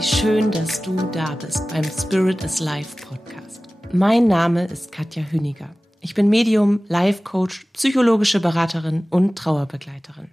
Wie schön, dass du da bist beim Spirit is Life Podcast. Mein Name ist Katja Hüniger. Ich bin Medium, Life Coach, psychologische Beraterin und Trauerbegleiterin.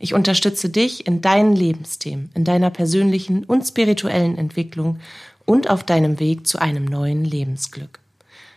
Ich unterstütze dich in deinen Lebensthemen, in deiner persönlichen und spirituellen Entwicklung und auf deinem Weg zu einem neuen Lebensglück.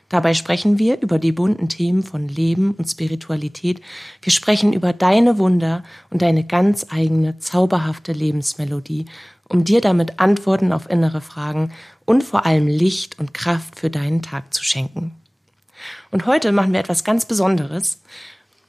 Dabei sprechen wir über die bunten Themen von Leben und Spiritualität. Wir sprechen über deine Wunder und deine ganz eigene zauberhafte Lebensmelodie, um dir damit Antworten auf innere Fragen und vor allem Licht und Kraft für deinen Tag zu schenken. Und heute machen wir etwas ganz Besonderes.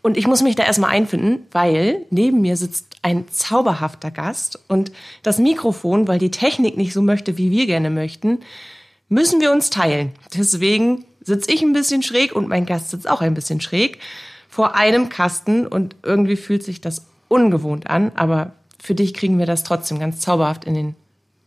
Und ich muss mich da erstmal einfinden, weil neben mir sitzt ein zauberhafter Gast und das Mikrofon, weil die Technik nicht so möchte, wie wir gerne möchten, müssen wir uns teilen. Deswegen sitze ich ein bisschen schräg und mein Gast sitzt auch ein bisschen schräg vor einem Kasten und irgendwie fühlt sich das ungewohnt an, aber für dich kriegen wir das trotzdem ganz zauberhaft in den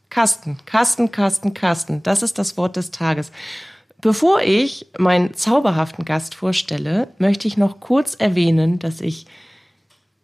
Kasten. Kasten, Kasten, Kasten. Das ist das Wort des Tages. Bevor ich meinen zauberhaften Gast vorstelle, möchte ich noch kurz erwähnen, dass ich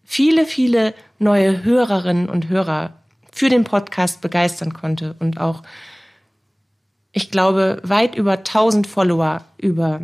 viele, viele neue Hörerinnen und Hörer für den Podcast begeistern konnte und auch, ich glaube, weit über 1000 Follower über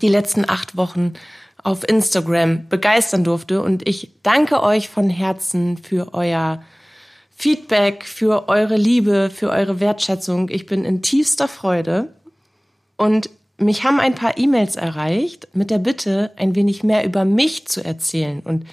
die letzten acht Wochen auf Instagram begeistern durfte. Und ich danke euch von Herzen für euer Feedback, für eure Liebe, für eure Wertschätzung. Ich bin in tiefster Freude und mich haben ein paar E-Mails erreicht mit der Bitte, ein wenig mehr über mich zu erzählen und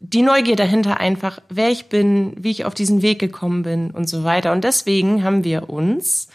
die Neugier dahinter einfach, wer ich bin, wie ich auf diesen Weg gekommen bin und so weiter. Und deswegen haben wir uns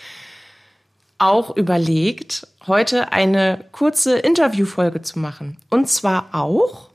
auch überlegt, heute eine kurze Interviewfolge zu machen. Und zwar auch,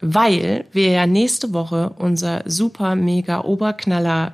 weil wir ja nächste Woche unser super mega Oberknaller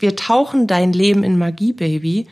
Wir tauchen dein Leben in Magie, Baby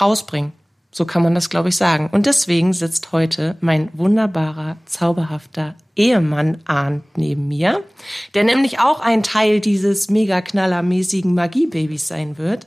rausbringen. So kann man das, glaube ich, sagen. Und deswegen sitzt heute mein wunderbarer, zauberhafter Ehemann Arndt neben mir, der nämlich auch ein Teil dieses mega knallermäßigen Magiebabys sein wird.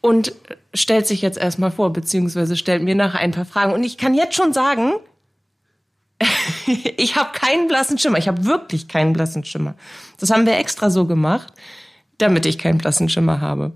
Und stellt sich jetzt erstmal vor, beziehungsweise stellt mir nachher ein paar Fragen. Und ich kann jetzt schon sagen, ich habe keinen blassen Schimmer. Ich habe wirklich keinen blassen Schimmer. Das haben wir extra so gemacht, damit ich keinen blassen Schimmer habe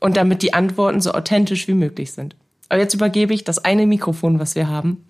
und damit die Antworten so authentisch wie möglich sind. Aber jetzt übergebe ich das eine Mikrofon, was wir haben.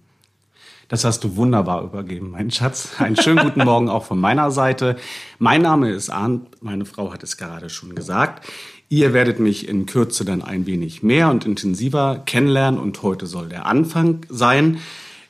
Das hast du wunderbar übergeben, mein Schatz. Einen schönen guten Morgen auch von meiner Seite. Mein Name ist Arndt, meine Frau hat es gerade schon gesagt. Ihr werdet mich in Kürze dann ein wenig mehr und intensiver kennenlernen und heute soll der Anfang sein.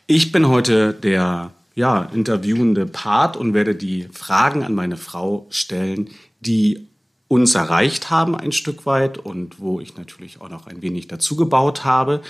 Ich bin heute der ja, interviewende Part und werde die Fragen an meine Frau stellen, die uns erreicht haben ein Stück weit und wo ich natürlich auch noch ein wenig dazu gebaut habe.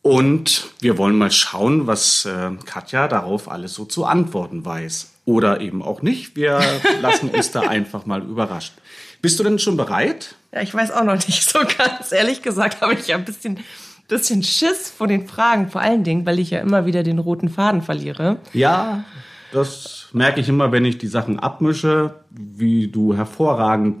Und wir wollen mal schauen, was äh, Katja darauf alles so zu antworten weiß. Oder eben auch nicht. Wir lassen uns da einfach mal überrascht. Bist du denn schon bereit? Ja, ich weiß auch noch nicht so ganz. Ehrlich gesagt habe ich ja ein bisschen, bisschen Schiss vor den Fragen. Vor allen Dingen, weil ich ja immer wieder den roten Faden verliere. Ja, das merke ich immer, wenn ich die Sachen abmische, wie du hervorragend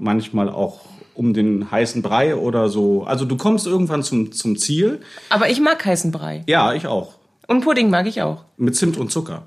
manchmal auch um den heißen Brei oder so. Also du kommst irgendwann zum, zum Ziel. Aber ich mag heißen Brei. Ja, ich auch. Und Pudding mag ich auch. Mit Zimt und Zucker.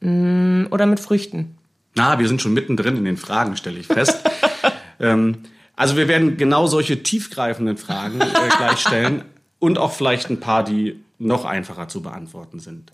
Mm, oder mit Früchten. Na, wir sind schon mittendrin in den Fragen, stelle ich fest. ähm, also wir werden genau solche tiefgreifenden Fragen äh, gleich stellen und auch vielleicht ein paar, die noch einfacher zu beantworten sind.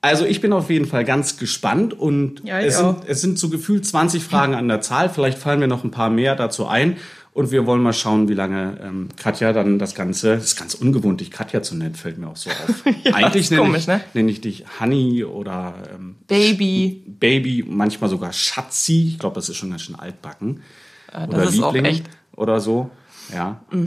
Also ich bin auf jeden Fall ganz gespannt und ja, es, sind, es sind so gefühlt 20 Fragen an der Zahl. Vielleicht fallen mir noch ein paar mehr dazu ein. Und wir wollen mal schauen, wie lange ähm, Katja dann das Ganze, das ist ganz ungewohnt, dich Katja zu nennen, fällt mir auch so auf. ja, Eigentlich nenne, komisch, ich, ne? nenne ich dich Honey oder ähm, Baby. Baby, manchmal sogar Schatzi. Ich glaube, das ist schon ganz schön altbacken. Das oder Liebling oder so. Ja. Mhm.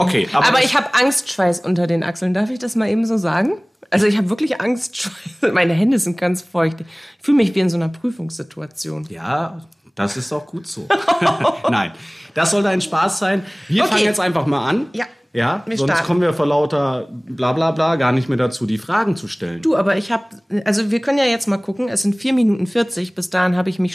Okay. Aber, aber ich habe Angstschweiß unter den Achseln. Darf ich das mal eben so sagen? Also ich habe wirklich Angst. Meine Hände sind ganz feucht. Ich fühle mich wie in so einer Prüfungssituation. Ja, das ist auch gut so. Nein, das sollte ein Spaß sein. Wir okay. fangen jetzt einfach mal an. Ja. Ja, wir sonst starten. kommen wir vor lauter bla bla bla gar nicht mehr dazu, die Fragen zu stellen. Du, aber ich habe, also wir können ja jetzt mal gucken, es sind vier Minuten 40, bis dahin habe ich mich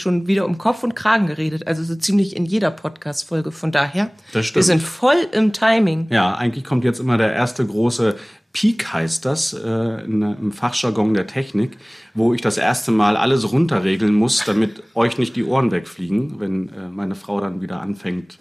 schon wieder um Kopf und Kragen geredet, also so ziemlich in jeder Podcast-Folge, von daher, das stimmt. wir sind voll im Timing. Ja, eigentlich kommt jetzt immer der erste große Peak heißt das äh, in, im Fachjargon der Technik, wo ich das erste Mal alles runterregeln muss, damit euch nicht die Ohren wegfliegen, wenn äh, meine Frau dann wieder anfängt,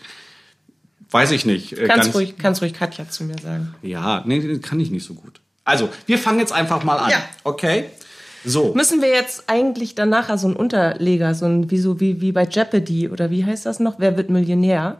weiß ich nicht. Äh, kannst, ruhig, kannst ruhig Katja zu mir sagen. Ja, nee, kann ich nicht so gut. Also, wir fangen jetzt einfach mal an. Ja. Okay? So. Müssen wir jetzt eigentlich dann nachher so einen Unterleger, so ein, wie, so, wie, wie bei Jeopardy oder wie heißt das noch? Wer wird Millionär?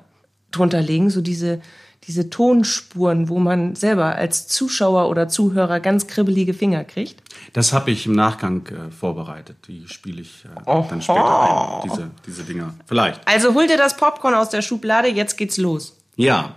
drunter legen, so diese, diese Tonspuren, wo man selber als Zuschauer oder Zuhörer ganz kribbelige Finger kriegt? Das habe ich im Nachgang äh, vorbereitet. Die spiele ich äh, dann später ein, diese, diese Dinger. Vielleicht. Also hol dir das Popcorn aus der Schublade, jetzt geht's los. Ja.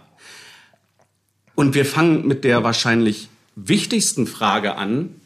Und wir fangen mit der wahrscheinlich wichtigsten Frage an,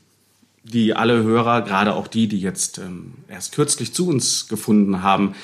die alle Hörer, gerade auch die, die jetzt ähm, erst kürzlich zu uns gefunden haben,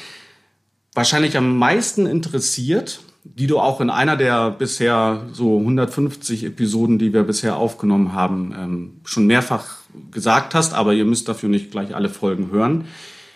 wahrscheinlich am meisten interessiert die du auch in einer der bisher so 150 Episoden, die wir bisher aufgenommen haben, ähm, schon mehrfach gesagt hast, aber ihr müsst dafür nicht gleich alle Folgen hören.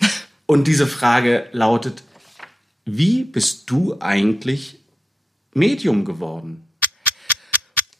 Und diese Frage lautet, wie bist du eigentlich Medium geworden?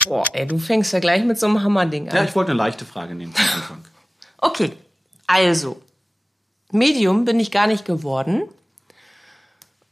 Boah, ey, du fängst ja gleich mit so einem Hammerding an. Ja, ich wollte eine leichte Frage nehmen zum Anfang. okay, also, Medium bin ich gar nicht geworden.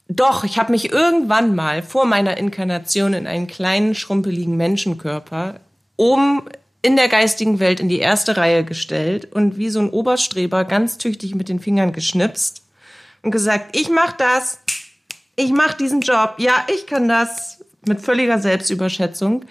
Doch, ich habe mich irgendwann mal vor meiner Inkarnation in einen kleinen, schrumpeligen Menschenkörper oben in der geistigen Welt in die erste Reihe gestellt und wie so ein Oberstreber ganz tüchtig mit den Fingern geschnipst und gesagt, ich mach das, ich mach diesen Job, ja, ich kann das, mit völliger Selbstüberschätzung.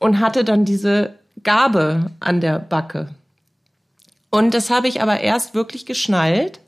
Und hatte dann diese Gabe an der Backe. Und das habe ich aber erst wirklich geschnallt,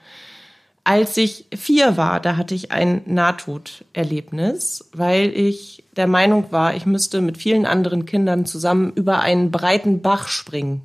als ich vier war, da hatte ich ein Nahtoderlebnis, weil ich der Meinung war, ich müsste mit vielen anderen Kindern zusammen über einen breiten Bach springen.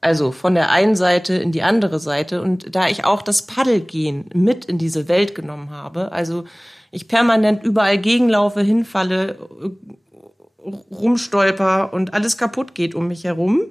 Also von der einen Seite in die andere Seite. Und da ich auch das Paddelgehen mit in diese Welt genommen habe, also ich permanent überall gegenlaufe, hinfalle, rumstolper und alles kaputt geht um mich herum,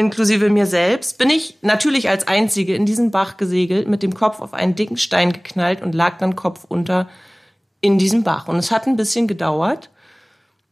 inklusive mir selbst, bin ich natürlich als Einzige in diesen Bach gesegelt, mit dem Kopf auf einen dicken Stein geknallt und lag dann Kopf unter in diesem Bach. Und es hat ein bisschen gedauert,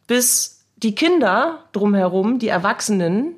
bis die Kinder drumherum, die Erwachsenen,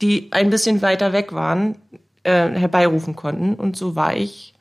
die ein bisschen weiter weg waren, äh, herbeirufen konnten. Und so war ich,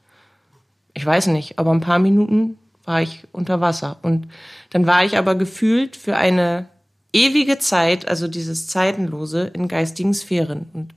ich weiß nicht, aber ein paar Minuten war ich unter Wasser. Und dann war ich aber gefühlt für eine ewige Zeit, also dieses Zeitenlose in geistigen Sphären. Und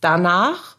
danach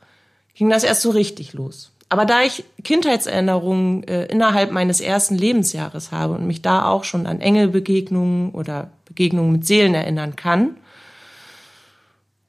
ging das erst so richtig los. Aber da ich Kindheitserinnerungen äh, innerhalb meines ersten Lebensjahres habe und mich da auch schon an Engelbegegnungen oder Begegnungen mit Seelen erinnern kann,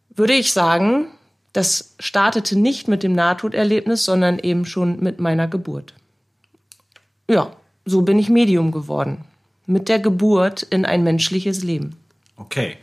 würde ich sagen, das startete nicht mit dem Nahtoderlebnis, sondern eben schon mit meiner Geburt. Ja, so bin ich Medium geworden. Mit der Geburt in ein menschliches Leben. Okay,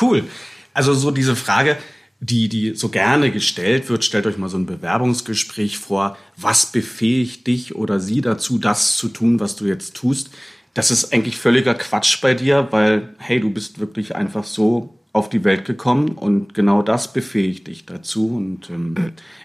cool. Also so diese Frage, die, die so gerne gestellt wird, stellt euch mal so ein Bewerbungsgespräch vor. Was befähigt dich oder sie dazu, das zu tun, was du jetzt tust? Das ist eigentlich völliger Quatsch bei dir, weil, hey, du bist wirklich einfach so auf die Welt gekommen und genau das befähigt dich dazu. Und ähm,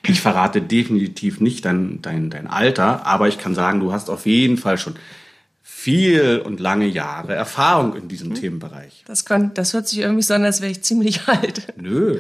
ich verrate definitiv nicht dein, dein, dein Alter, aber ich kann sagen, du hast auf jeden Fall schon viel und lange Jahre Erfahrung in diesem mhm. Themenbereich. Das, kann, das hört sich irgendwie so an, als wäre ich ziemlich alt. Nö,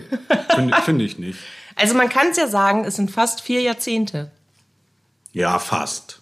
finde find ich nicht. Also man kann es ja sagen, es sind fast vier Jahrzehnte. Ja, fast.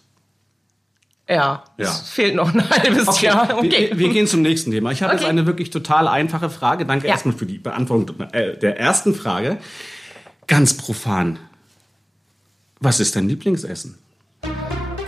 Ja, ja. es fehlt noch ein halbes okay. Jahr. Okay. Wir, wir, gehen zum nächsten Thema. Ich habe okay. jetzt eine wirklich total einfache Frage. Danke ja. erstmal für die Beantwortung äh, der ersten Frage. Ganz profan. Was ist dein Lieblingsessen?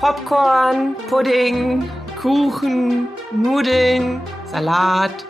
Popcorn, Pudding, Kuchen, Nudeln, Salat,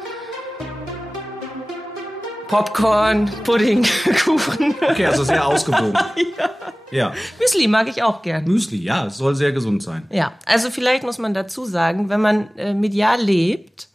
Popcorn, Pudding, Kuchen. Okay, also sehr ausgewogen. ja. ja. Müsli mag ich auch gern. Müsli, ja, soll sehr gesund sein. Ja, also vielleicht muss man dazu sagen, wenn man äh, medial lebt,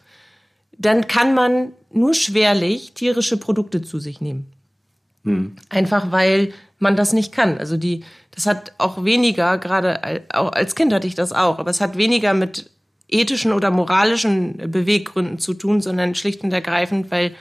dann kann man nur schwerlich tierische Produkte zu sich nehmen. Hm. Einfach weil man das nicht kann. Also die, das hat auch weniger, gerade auch als Kind hatte ich das auch, aber es hat weniger mit ethischen oder moralischen Beweggründen zu tun, sondern schlicht und ergreifend, weil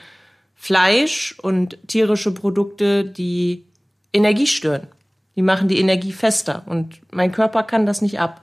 Fleisch und tierische Produkte die Energie stören. Die machen die Energie fester und mein Körper kann das nicht ab.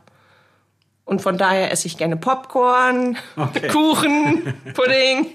Und von daher esse ich gerne Popcorn, okay. Kuchen, Pudding.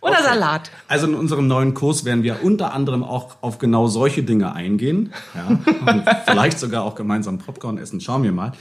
Oder okay. Salat. Also in unserem neuen Kurs werden wir unter anderem auch auf genau solche Dinge eingehen. Ja, und vielleicht sogar auch gemeinsam Popcorn essen. Schauen wir mal.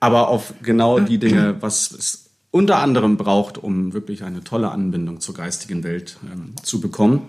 Aber auf genau die Dinge, was ist unter anderem braucht, um wirklich eine tolle Anbindung zur geistigen Welt ähm, zu bekommen.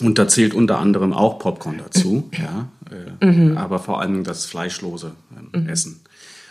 Und da zählt unter anderem auch Popcorn dazu, ja, äh, mhm. aber vor allem das fleischlose ähm, mhm. Essen.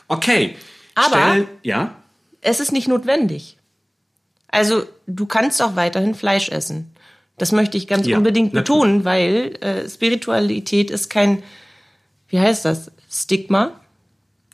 Okay. Aber stell, ja? es ist nicht notwendig. Also du kannst auch weiterhin Fleisch essen. Das möchte ich ganz ja, unbedingt betonen, weil äh, Spiritualität ist kein, wie heißt das, Stigma.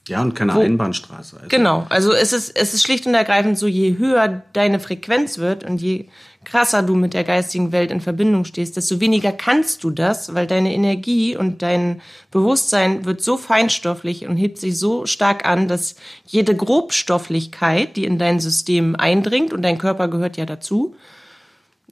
Ja, und keine Wo, Einbahnstraße. Also. Genau, also es ist, es ist schlicht und ergreifend so, je höher deine Frequenz wird und je krasser du mit der geistigen Welt in Verbindung stehst, desto weniger kannst du das, weil deine Energie und dein Bewusstsein wird so feinstofflich und hebt sich so stark an, dass jede Grobstofflichkeit, die in dein System eindringt, und dein Körper gehört ja dazu,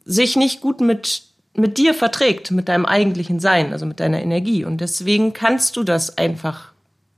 sich nicht gut mit, mit dir verträgt, mit deinem eigentlichen Sein, also mit deiner Energie. Und deswegen kannst du das einfach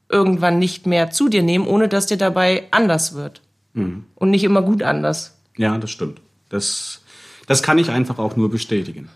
irgendwann nicht mehr zu dir nehmen, ohne dass dir dabei anders wird. Mhm. Und nicht immer gut anders. Ja, das stimmt. Das, das kann ich einfach auch nur bestätigen.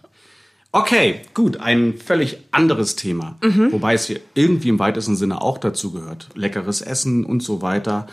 Okay, gut, ein völlig anderes Thema, mhm. wobei es hier irgendwie im weitesten Sinne auch dazu gehört. Leckeres Essen und so weiter.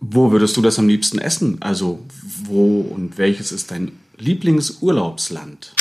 Wo würdest du das am liebsten essen? Also, wo und welches ist dein Lieblingsurlaubsland?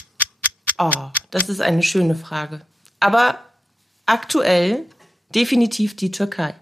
Oh, das ist eine schöne Frage. Aber aktuell definitiv die Türkei.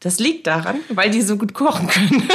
Das liegt daran, weil die so gut kochen können.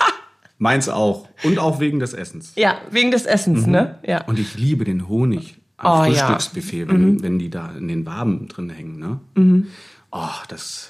Meins auch. Und auch wegen des Essens. Ja, wegen des Essens, mhm. ne? Ja. Und ich liebe den Honig am oh, Frühstücksbuffet, ja. wenn, mhm. wenn die da in den Waben drin hängen, ne? Mhm. Oh, das.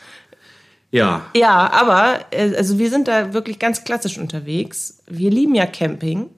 Ja. Ja, aber äh, also wir sind da wirklich ganz klassisch unterwegs. Wir lieben ja Camping.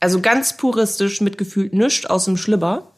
Also ganz puristisch mit gefühlt nichts aus dem Schlibber.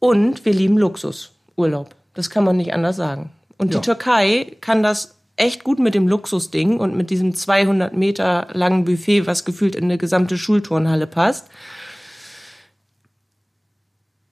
Und wir lieben Luxus, Urlaub. Das kann man nicht anders sagen. Und ja. die Türkei kann das echt gut mit dem Luxusding und mit diesem 200 Meter langen Buffet, was gefühlt in eine gesamte Schulturnhalle passt.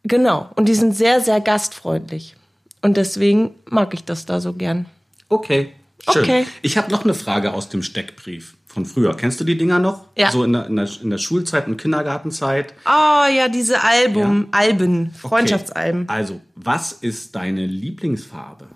Genau. Und die sind sehr, sehr gastfreundlich. Und deswegen mag ich das da so gern. Okay. Schön. Okay. Ich habe noch eine Frage aus dem Steckbrief von früher. Kennst du die Dinger noch? Ja. So in der, in der, in der Schulzeit und Kindergartenzeit. Oh ja, diese Album, ja. Alben, Freundschaftsalben. Okay. Also, was ist deine Lieblingsfarbe?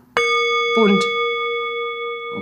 Bunt.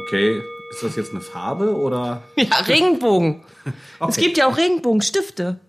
Okay, ist das jetzt eine Farbe oder? Ja, Regenbogen. okay. Es gibt ja auch Regenbogenstifte.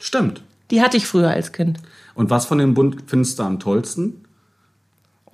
Stimmt. Die hatte ich früher als Kind. Und was von dem Bund findest du am tollsten?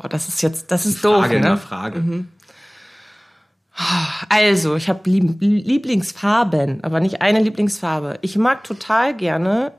Oh, das ist jetzt, das ist Frage doof, Frage ne? Frage. Mhm. Also, ich habe Lieblingsfarben, aber nicht eine Lieblingsfarbe. Ich mag total gerne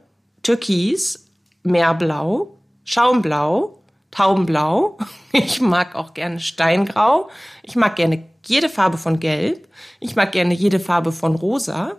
Türkis, Meerblau, Schaumblau, Taubenblau. Ich mag auch gerne Steingrau. Ich mag gerne jede Farbe von Gelb. Ich mag gerne jede Farbe von Rosa.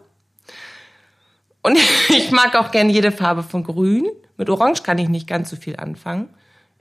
Und ich mag auch gerne jede Farbe von Grün. Mit Orange kann ich nicht ganz so viel anfangen.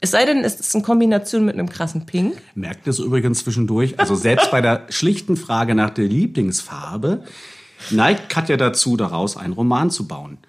Es sei denn, es ist in Kombination mit einem krassen Pink. Merkt ihr es übrigens zwischendurch? Also selbst bei der schlichten Frage nach der Lieblingsfarbe neigt Katja dazu, daraus einen Roman zu bauen.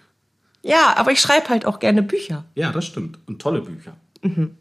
Ja, aber ich schreibe halt auch gerne Bücher. Ja, das stimmt. Und tolle Bücher. Mhm.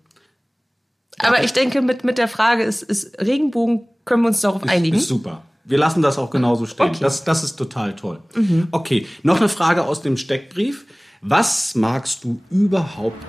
Aber ich denke, mit, mit der Frage ist, ist Regenbogen, können wir uns darauf ist, einigen? Ist super. Wir lassen das auch genauso stehen. Okay. Das, das ist total toll. Mhm. Okay, noch eine Frage aus dem Steckbrief. Was magst du überhaupt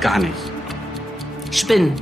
gar nicht? Spinnen.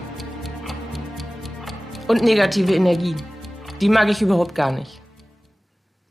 Und negative Energie. Die mag ich überhaupt gar nicht.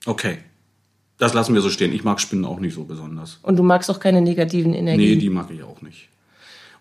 Okay. Das lassen wir so stehen. Ich mag Spinnen auch nicht so besonders. Und du magst auch keine negativen Energien? Nee, die mag ich auch nicht.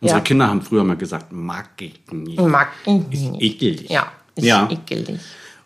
Unsere ja. Kinder haben früher mal gesagt, mag ich nicht. Mag ich nicht. Ist ekelig. Ja, ist ja. ekelig.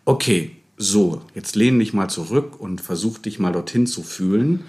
Okay, so, jetzt lehn dich mal zurück und versuch dich mal dorthin zu fühlen.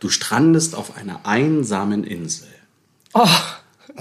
Du strandest auf einer einsamen Insel. Oh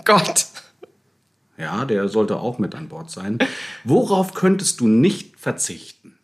Gott. Ja, der sollte auch mit an Bord sein. Worauf könntest du nicht verzichten?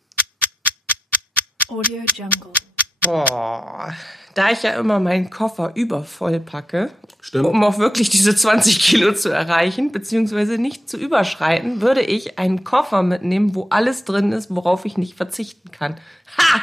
Audio Jungle. Boah, da ich ja immer meinen Koffer übervoll packe, Stimmt. um auch wirklich diese 20 Kilo zu erreichen, beziehungsweise nicht zu überschreiten, würde ich einen Koffer mitnehmen, wo alles drin ist, worauf ich nicht verzichten kann. Ha!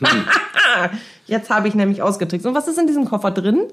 Hm. Jetzt habe ich nämlich ausgetrickst. Und was ist in diesem Koffer drin?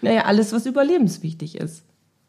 Naja, alles, was überlebenswichtig ist.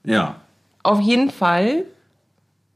Ja. Auf jeden Fall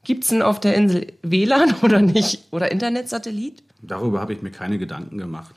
gibt es denn auf der Insel WLAN oder nicht? Oder Internetsatellit? Darüber habe ich mir keine Gedanken gemacht.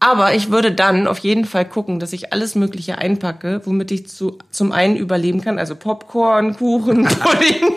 Aber ich würde dann auf jeden Fall gucken, dass ich alles Mögliche einpacke, womit ich zu, zum einen überleben kann. Also Popcorn, Kuchen, Pudding.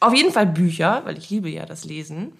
Auf jeden Fall Bücher, weil ich liebe ja das Lesen.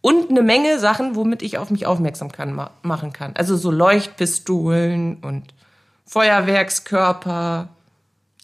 Und eine Menge Sachen, womit ich auf mich aufmerksam kann, ma machen kann. Also so Leuchtpistolen und Feuerwerkskörper.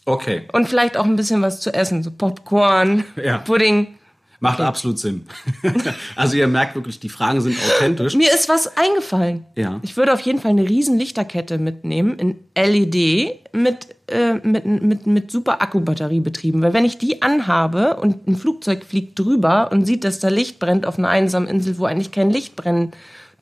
Okay. Und vielleicht auch ein bisschen was zu essen, so Popcorn, ja. Pudding. Macht absolut Sinn. also ihr merkt wirklich, die Fragen sind authentisch. Mir ist was eingefallen. Ja. Ich würde auf jeden Fall eine riesen Lichterkette mitnehmen in LED mit, äh, mit, mit, mit super Akkubatterie betrieben. Weil wenn ich die anhabe und ein Flugzeug fliegt drüber und sieht, dass da Licht brennt auf einer einsamen Insel, wo eigentlich kein Licht brennen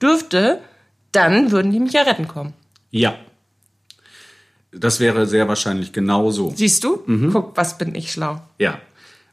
dürfte, dann würden die mich ja retten kommen. Ja. Das wäre sehr wahrscheinlich genau so. Siehst du? Mhm. Guck, was bin ich schlau. Ja.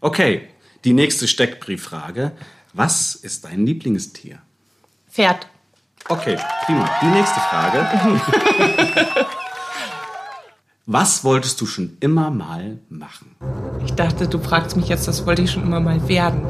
Okay. Die nächste Steckbrieffrage. Was ist dein Lieblingstier? Pferd. Okay, prima. Die nächste Frage. Was wolltest du schon immer mal machen? Ich dachte, du fragst mich jetzt, was wollte ich schon immer mal werden?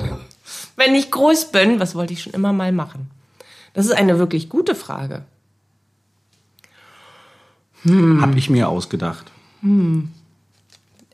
Wenn ich groß bin, was wollte ich schon immer mal machen? Das ist eine wirklich gute Frage. Hm. Hab ich mir ausgedacht. Hm.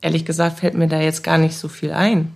Ehrlich gesagt fällt mir da jetzt gar nicht so viel ein.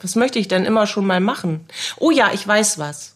Was möchte ich denn immer schon mal machen? Oh ja, ich weiß was.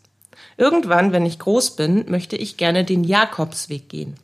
Irgendwann, wenn ich groß bin, möchte ich gerne den Jakobsweg gehen.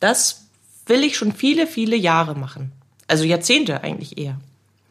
Das will ich schon viele, viele Jahre machen. Also Jahrzehnte eigentlich eher.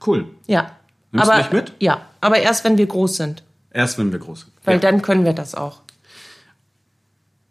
Cool. Ja. Nimmst aber, du mich mit? Ja, aber erst wenn wir groß sind. Erst wenn wir groß sind. Weil ja. dann können wir das auch.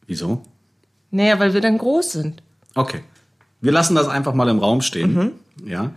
Wieso? Naja, weil wir dann groß sind. Okay. Wir lassen das einfach mal im Raum stehen. Mhm. Ja.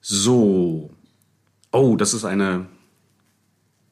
So. Oh, das ist eine.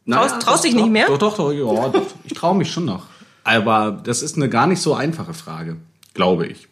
Naja, traust, traust dich nicht mehr? Doch, doch, doch, ja, doch. Ich traue mich schon noch. Aber das ist eine gar nicht so einfache Frage, glaube ich.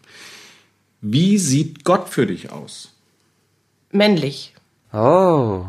Wie sieht Gott für dich aus? Männlich. Oh.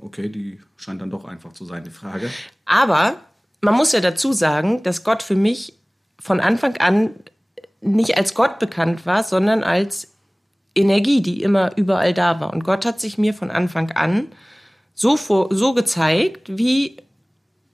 Okay, die scheint dann doch einfach zu sein, die Frage. Aber man muss ja dazu sagen, dass Gott für mich von Anfang an nicht als Gott bekannt war, sondern als Energie, die immer überall da war. Und Gott hat sich mir von Anfang an so, vor, so gezeigt, wie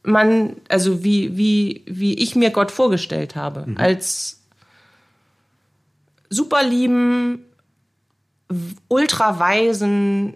man, also wie, wie, wie ich mir Gott vorgestellt habe. Mhm. Als super lieben, ultraweisen,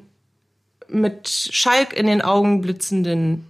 mit Schalk in den Augen blitzenden,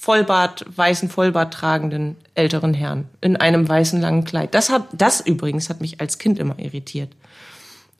Vollbart, weißen Vollbart tragenden älteren Herrn in einem weißen langen Kleid. Das hat, das übrigens hat mich als Kind immer irritiert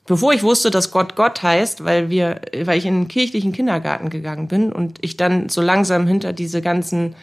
bevor ich wusste, dass Gott Gott heißt, weil wir, weil ich in einen kirchlichen Kindergarten gegangen bin und ich dann so langsam hinter diese ganzen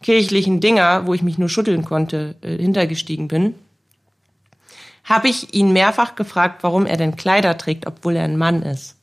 kirchlichen Dinger, wo ich mich nur schütteln konnte, äh, hintergestiegen bin, habe ich ihn mehrfach gefragt, warum er denn Kleider trägt, obwohl er ein Mann ist.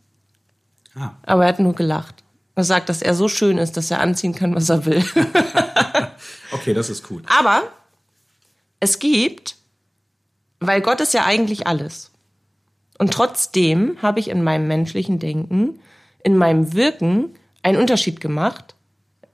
Ah. Aber er hat nur gelacht. Er sagt, dass er so schön ist, dass er anziehen kann, was er will. okay, das ist cool. Aber es gibt, weil Gott ist ja eigentlich alles. Und trotzdem habe ich in meinem menschlichen Denken, in meinem Wirken einen Unterschied gemacht.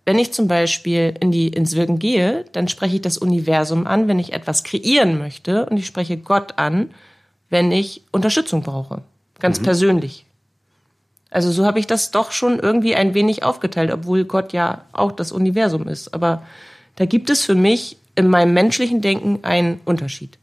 Wenn ich zum Beispiel in die, ins Wirken gehe, dann spreche ich das Universum an, wenn ich etwas kreieren möchte. Und ich spreche Gott an, wenn ich Unterstützung brauche. Ganz mhm. persönlich. Also so habe ich das doch schon irgendwie ein wenig aufgeteilt, obwohl Gott ja auch das Universum ist. Aber da gibt es für mich in meinem menschlichen Denken einen Unterschied.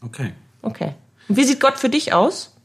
Okay. Okay. Und wie sieht Gott für dich aus?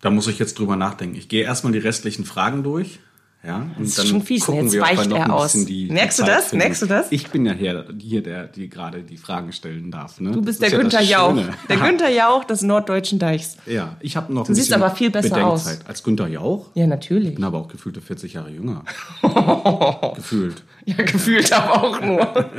Da muss ich jetzt drüber nachdenken. Ich gehe erstmal die restlichen Fragen durch. Ja, und das ist dann schon fies, gucken jetzt weicht noch er aus. Die, Merkst du das? Finden. Merkst du das? Ich bin ja hier, hier der, die gerade die Fragen stellen darf. Ne? Du bist der Günther ja Jauch. Der Günther Jauch des norddeutschen Deichs. Ja, ich habe noch Du siehst aber viel besser Bedenkzeit. aus. Als Günther Jauch? Ja, natürlich. Ich bin aber auch gefühlte 40 Jahre jünger. gefühlt. Ja, gefühlt aber auch nur.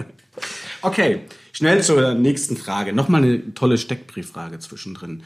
okay, schnell zur nächsten Frage. Nochmal eine tolle Steckbrieffrage zwischendrin.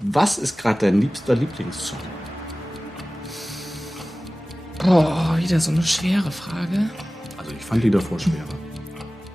Was ist gerade dein liebster Lieblingssong? Boah, wieder so eine schwere Frage. Also ich fand die davor schwerer.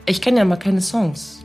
Ich kenne ja mal keine Songs.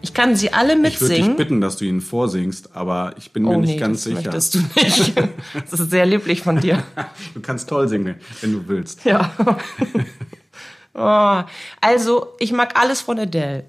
Ich kann sie alle mitsingen. Ich würde dich bitten, dass du ihnen vorsingst, aber ich bin oh, mir nicht nee, ganz das sicher. Das du nicht. Das ist sehr lieblich von dir. du kannst toll singen, wenn du willst. Ja. oh, also, ich mag alles von Adele.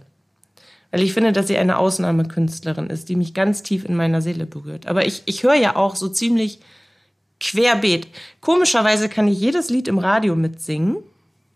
Weil ich finde, dass sie eine Ausnahmekünstlerin ist, die mich ganz tief in meiner Seele berührt. Aber ich, ich höre ja auch so ziemlich querbeet. Komischerweise kann ich jedes Lied im Radio mitsingen,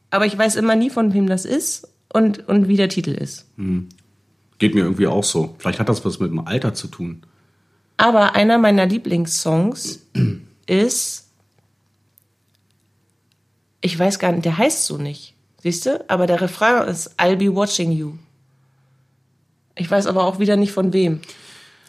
aber ich weiß immer nie, von wem das ist und, und wie der Titel ist. Hm. Geht mir irgendwie auch so. Vielleicht hat das was mit dem Alter zu tun. Aber einer meiner Lieblingssongs ist Ich weiß gar nicht, der heißt so nicht. Siehst du? Aber der Refrain ist I'll be watching you. Ich weiß aber auch wieder nicht von wem.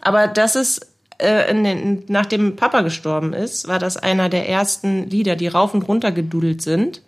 Aber das ist, äh, den, nachdem Papa gestorben ist, war das einer der ersten Lieder, die rauf und runter gedudelt sind.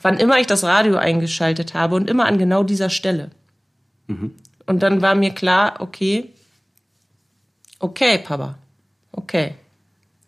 Wann immer ich das Radio eingeschaltet habe und immer an genau dieser Stelle. Und dann war mir klar, okay, okay, Papa, okay.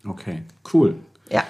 Okay, cool. Ja.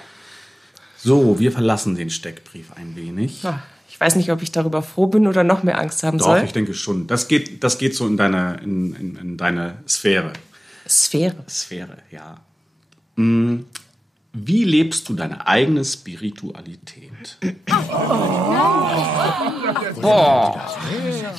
So, wir verlassen den Steckbrief ein wenig. Ah, Ich weiß nicht, ob ich darüber froh bin oder noch mehr Angst haben Doch, soll. ich denke schon. Das geht, das geht so in deine, in, in, in deine Sphäre. Sphäre. Sphäre, ja. Mm, Wie lebst du deine eigene Spiritualität?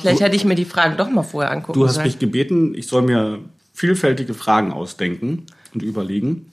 Vielleicht hätte ich mir die Fragen doch mal vorher angucken Du hast sollen. mich gebeten, ich soll mir vielfältige Fragen ausdenken und überlegen.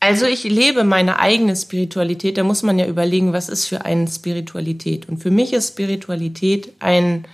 Also ich lebe meine eigene Spiritualität. Da muss man ja überlegen, was ist für einen Spiritualität. Und für mich ist Spiritualität ein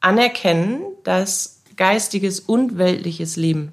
Anerkennen, dass geistiges und weltliches Leben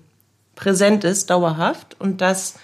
präsent ist, dauerhaft, und dass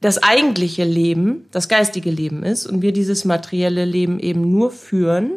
das eigentliche Leben das geistige Leben ist und wir dieses materielle Leben eben nur führen,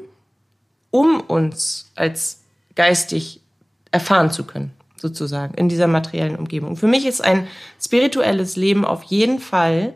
um uns als geistig erfahren zu können, sozusagen, in dieser materiellen Umgebung. Für mich ist ein spirituelles Leben auf jeden Fall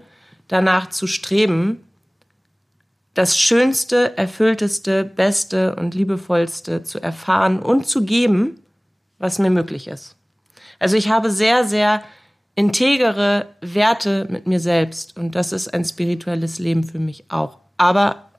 danach zu streben, das Schönste, Erfüllteste, Beste und Liebevollste zu erfahren und zu geben, was mir möglich ist. Also ich habe sehr, sehr integere Werte mit mir selbst und das ist ein spirituelles Leben für mich auch. Aber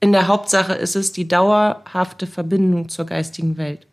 in der Hauptsache ist es die dauerhafte Verbindung zur geistigen Welt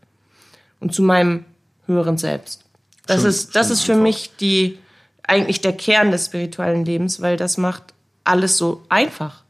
und zu meinem höheren Selbst. Das Schön, ist, das ist für einfach. mich die, eigentlich der Kern des spirituellen Lebens, weil das macht alles so einfach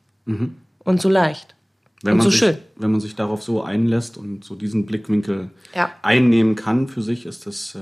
und so leicht Wenn man, so sich, schön. wenn man sich darauf so einlässt und so diesen Blickwinkel Ja. einnehmen kann für sich, ist das äh,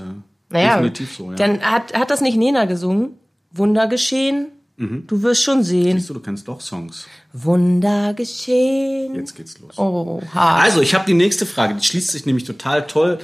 Naja, definitiv so. Ja. dann hat, hat das nicht Nena gesungen? Wunder geschehen, Mhm. du wirst schon sehen. Siehst du, du kennst doch Songs. Wunder geschehen. Jetzt geht's los. Oha. Also, ich habe die nächste Frage, die schließt sich nämlich total toll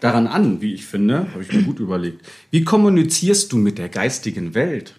daran an, wie ich finde. Habe ich mir gut überlegt. Wie kommunizierst du mit der geistigen Welt?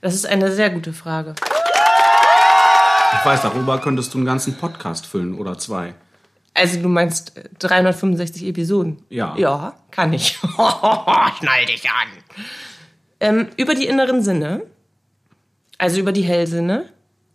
Das ist eine sehr gute Frage. Ich weiß, darüber könntest du einen ganzen Podcast füllen oder zwei. Also du meinst äh, 365 Episoden? Ja. Ja, kann ich. Schnall dich an. Ähm, über die inneren Sinne, also über die Hellsinne,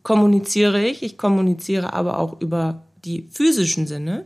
kommuniziere ich. Ich kommuniziere aber auch über die physischen Sinne,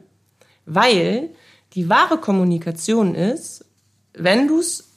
weil die wahre Kommunikation ist, wenn du es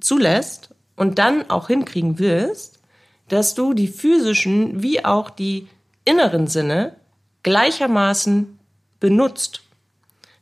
zulässt und dann auch hinkriegen wirst, dass du die physischen wie auch die inneren Sinne gleichermaßen benutzt.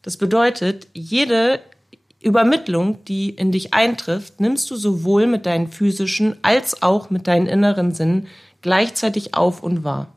Das bedeutet, jede Übermittlung, die in dich eintrifft, nimmst du sowohl mit deinen physischen als auch mit deinen inneren Sinnen gleichzeitig auf und wahr.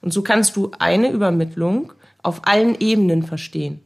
Und so kannst du eine Übermittlung auf allen Ebenen verstehen.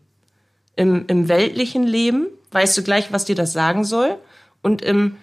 Im, Im weltlichen Leben weißt du gleich, was dir das sagen soll. Und im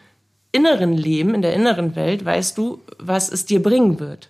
inneren Leben, in der inneren Welt, weißt du, was es dir bringen wird.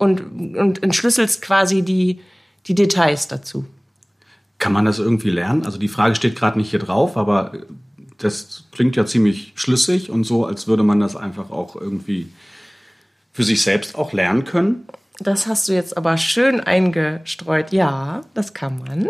Und, und entschlüsselst quasi die, die Details dazu. Kann man das irgendwie lernen? Also die Frage steht gerade nicht hier drauf, aber das klingt ja ziemlich schlüssig und so, als würde man das einfach auch irgendwie für sich selbst auch lernen können. Das hast du jetzt aber schön eingestreut. Ja, das kann man.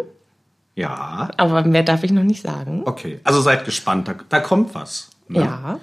Ja, Aber mehr darf ich noch nicht sagen. okay. Also seid gespannt, da, da kommt was. ne? Ja.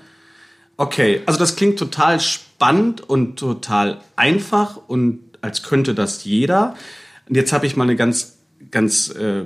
Okay, also das klingt total spannend und total einfach und als könnte das jeder. Und jetzt habe ich mal eine ganz, ganz äh,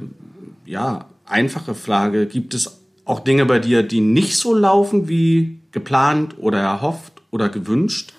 ja, einfache Frage. Gibt es auch Dinge bei dir, die nicht so laufen wie geplant oder erhofft oder gewünscht?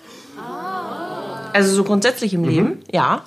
Also so grundsätzlich im Leben, ja.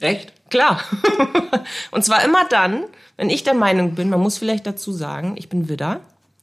Echt? Klar. Und zwar immer dann, wenn ich der Meinung bin, man muss vielleicht dazu sagen, ich bin Widder.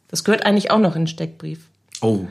Das gehört eigentlich auch noch in den Steckbrief. Oh,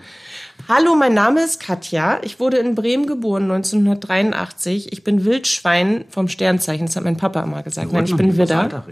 Hallo, mein Name ist Katja. Ich wurde in Bremen geboren 1983. Ich bin Wildschwein vom Sternzeichen. Das hat mein Papa immer gesagt. Nein, ich bin Widder.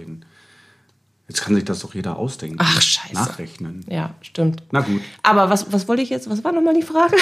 Jetzt kann sich das doch jeder ausdenken. Ach, scheiße. Nachrechnen. Ja, stimmt. Na gut. Aber was, was wollte ich jetzt? Was war nochmal die Frage?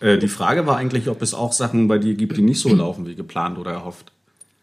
Äh, die Frage war eigentlich, ob es auch Sachen bei dir gibt, die nicht so laufen wie geplant oder erhofft.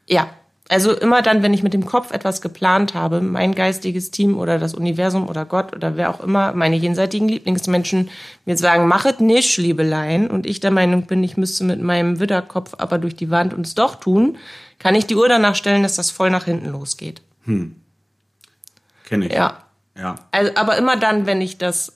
ja, Also immer dann, wenn ich mit dem Kopf etwas geplant habe, mein geistiges Team oder das Universum oder Gott oder wer auch immer, meine jenseitigen Lieblingsmenschen mir sagen, machet nicht, Liebelein, und ich der Meinung bin, ich müsste mit meinem Widderkopf aber durch die Wand uns doch tun, kann ich die Uhr danach stellen, dass das voll nach hinten losgeht. Kenne ich. Ja. Ja. Also, aber immer dann, wenn ich das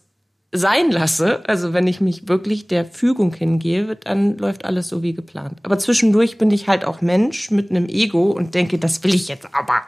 sein lasse, also wenn ich mich wirklich der Fügung hingehe, dann läuft alles so wie geplant. Aber zwischendurch bin ich halt auch Mensch mit einem Ego und denke, das will ich jetzt aber.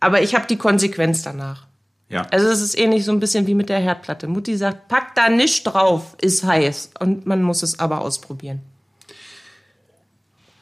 Aber ich habe die Konsequenz danach. Ja. Also es ist ähnlich so ein bisschen wie mit der Herdplatte. Mutti sagt, pack da nicht drauf, ist heiß. Und man muss es aber ausprobieren.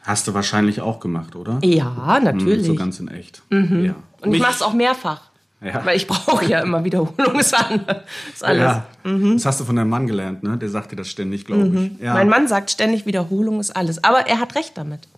Hast du wahrscheinlich auch gemacht, oder? Ja, natürlich. So ganz in echt. Ja. und ich Mich- mache es auch mehrfach. Ja. Weil ich brauche ja immer Wiederholung. Ist alles. Ja. Das hast du von deinem Mann gelernt, ne? Der sagt dir das ständig, glaube ich. Ja. Mein Mann sagt ständig, Wiederholung ist alles. Aber er hat recht damit.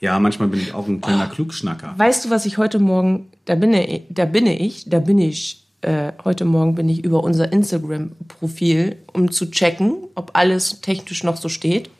ja, manchmal bin ich auch ein Oh. kleiner Klugschnacker. Weißt du, was ich heute Morgen, da bin ich, da bin ich, da bin ich, äh, heute Morgen bin ich über unser Instagram-Profil, um zu checken, ob alles technisch noch so steht.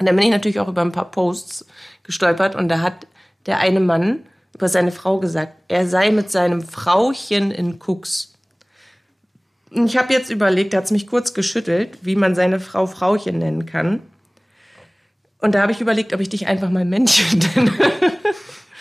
Und dann bin ich natürlich auch über ein paar Posts gestolpert und da hat der eine Mann über seine Frau gesagt, er sei mit seinem Frauchen in Cooks. Und ich habe jetzt überlegt, er hat mich kurz geschüttelt, wie man seine Frau Frauchen nennen kann. Und da habe ich überlegt, ob ich dich einfach mal Männchen nenne.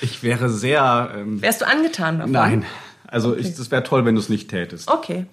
Ich wäre sehr. Ähm, Wärst du angetan davon? nein. Also ich, das wäre toll, wenn du es nicht tätest. Okay.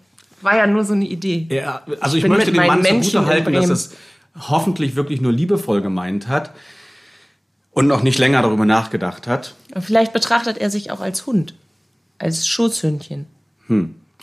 War ja nur so eine Idee. Ja, also ich bin möchte dem Mann zugute halten, dass es hoffentlich wirklich nur liebevoll gemeint hat und noch nicht länger darüber nachgedacht hat. Vielleicht betrachtet er sich auch als Hund. Als Schutzhündchen.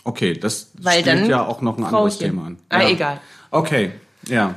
Okay, das Weil spielt ja auch noch ein anderes Frauchen. Thema an. Ah, ja. egal. Okay, ja.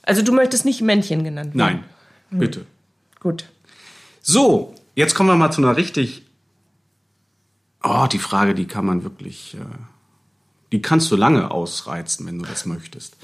Also du möchtest nicht Männchen genannt werden? Nein, bitte. Gut. So, jetzt kommen wir mal zu einer richtig. Oh, die Frage, die kann man wirklich. Äh, die kannst du lange ausreizen, wenn du das möchtest.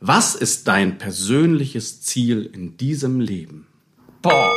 Was ist dein persönliches Ziel in diesem Leben? Boah.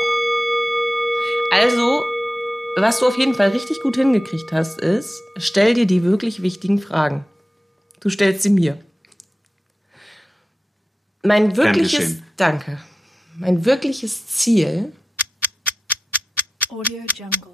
Also, was du auf jeden Fall richtig gut hingekriegt hast, ist, stell dir die wirklich wichtigen Fragen. Du stellst sie mir. Mein wirkliches, danke. Mein wirkliches Ziel Audio Jungle.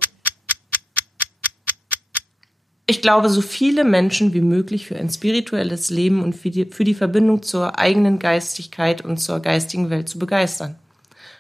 Ich glaube, so viele Menschen wie möglich für ein spirituelles Leben und für die, für die Verbindung zur eigenen Geistigkeit und zur geistigen Welt zu begeistern.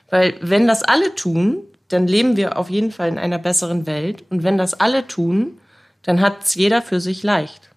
Weil wenn das alle tun, dann leben wir auf jeden Fall in einer besseren Welt. Und wenn das alle tun, dann hat es jeder für sich leicht.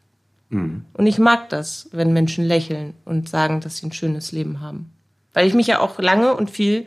Und ich mag das, wenn Menschen lächeln und sagen, dass sie ein schönes Leben haben. Weil ich mich ja auch lange und viel,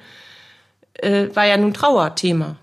äh, war ja nun Trauerthema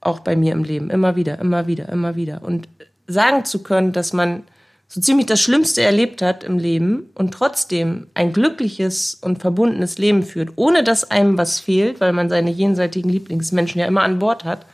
auch bei mir im Leben. Immer wieder, immer wieder, immer wieder. Und sagen zu können, dass man so ziemlich das Schlimmste erlebt hat im Leben und trotzdem ein glückliches und verbundenes Leben führt, ohne dass einem was fehlt, weil man seine jenseitigen Lieblingsmenschen ja immer an Bord hat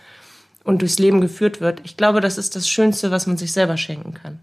und durchs Leben geführt wird. Ich glaube, das ist das Schönste, was man sich selber schenken kann.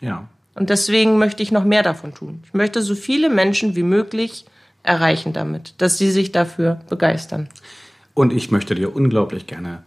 Ja. Und deswegen möchte ich noch mehr davon tun. Ich möchte so viele Menschen wie möglich erreichen damit, dass sie sich dafür begeistern. Und ich möchte dir unglaublich gerne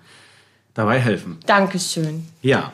dabei helfen. Dankeschön. Ja.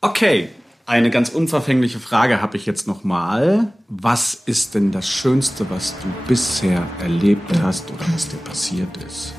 Okay. Eine ganz unverfängliche Frage habe ich jetzt noch mal. Was ist denn das Schönste, was du bisher erlebt hast oder was dir passiert ist?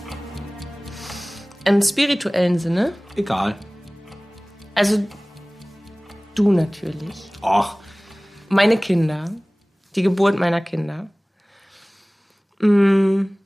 Im spirituellen Sinne, Egal. also du natürlich. Och, meine Kinder, die Geburt meiner Kinder. Mm.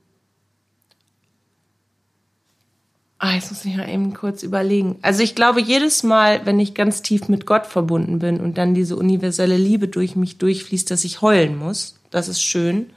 Ah, jetzt muss ich mal eben kurz überlegen. Also ich glaube, jedes Mal, wenn ich ganz tief mit Gott verbunden bin und dann diese universelle Liebe durch mich durchfließt, dass ich heulen muss, das ist schön.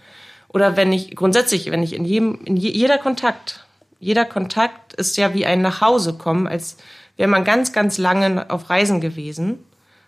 Oder wenn ich grundsätzlich, wenn ich in jedem, in je, jeder Kontakt, jeder Kontakt ist ja wie ein Nachhause kommen, als wäre man ganz, ganz lange auf Reisen gewesen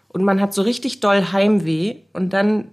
und man hat so richtig doll Heimweh und dann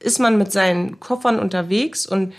ist man mit seinen Koffern unterwegs und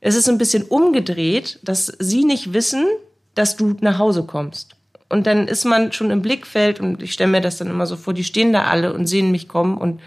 es ist ein bisschen umgedreht, dass sie nicht wissen, dass du nach Hause kommst. Und dann ist man schon im Blickfeld und ich stelle mir das dann immer so vor, die stehen da alle und sehen mich kommen und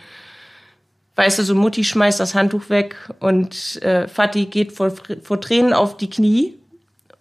weißt du, so Mutti schmeißt das Handtuch weg und äh, Vati geht vor, vor Tränen auf die Knie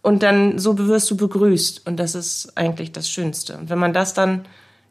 und dann so wirst du begrüßt und das ist eigentlich das Schönste. Und wenn man das dann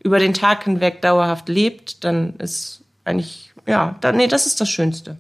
über den Tag hinweg dauerhaft lebt, dann ist eigentlich, ja, dann, nee, das ist das Schönste.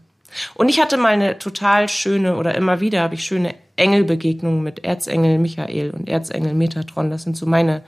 Und ich hatte mal eine total schöne, oder immer wieder habe ich schöne Engelbegegnungen mit Erzengel Michael und Erzengel Metatron. Das sind so meine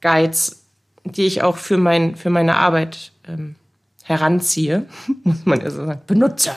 Guides, die ich auch für, mein, für meine Arbeit ähm, heranziehe, muss man ja so sagen, benutze.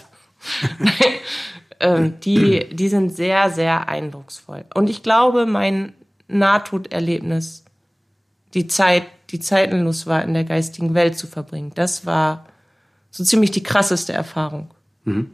ähm, die, die sind sehr, sehr eindrucksvoll. Und ich glaube, mein Nahtoderlebnis, die Zeit, die zeitenlos war, in der geistigen Welt zu verbringen, das war so ziemlich die krasseste Erfahrung. Mhm.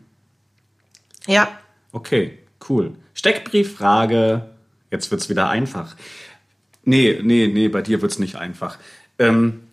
Ja. Okay, cool. Steckbrieffrage. Jetzt wird's wieder einfach. Nee, nee, nee, bei dir wird's nicht einfach. Ähm,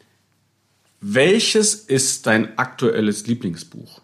welches ist dein aktuelles Lieblingsbuch?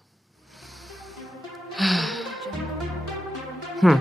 Hm.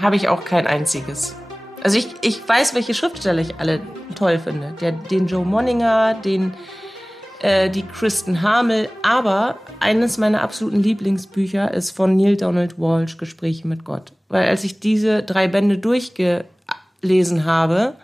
Habe ich auch kein einziges. Also ich, ich weiß, welche Schriftsteller ich alle toll finde. Der, den Joe Monninger, den äh, die Kristen Hamel. Aber eines meiner absoluten Lieblingsbücher ist von Neil Donald Walsh, Gespräche mit Gott. Weil als ich diese drei Bände durchgelesen habe,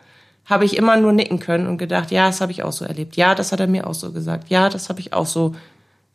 habe ich immer nur nicken können und gedacht, ja, das habe ich auch so erlebt. Ja, das hat er mir auch so gesagt. Ja, das habe ich auch so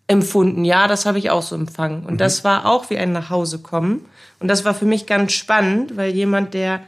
empfunden. Ja, das habe ich auch so empfangen. Und mhm. das war auch wie ein Nachhausekommen. Und das war für mich ganz spannend, weil jemand, der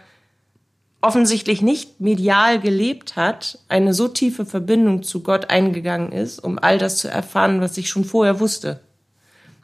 offensichtlich nicht medial gelebt hat, eine so tiefe Verbindung zu Gott eingegangen ist, um all das zu erfahren, was ich schon vorher wusste.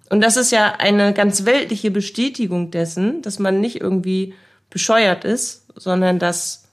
Und das ist ja eine ganz weltliche Bestätigung dessen, dass man nicht irgendwie bescheuert ist, sondern dass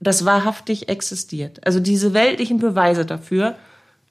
das wahrhaftig existiert. Also diese weltlichen Beweise dafür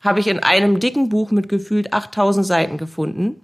habe ich in einem dicken Buch mit gefühlt 8000 Seiten gefunden.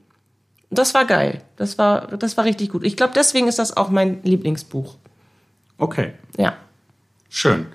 Das war geil. Das war, das war richtig gut. Ich glaube, deswegen ist das auch mein Lieblingsbuch. Okay. Ja. Schön.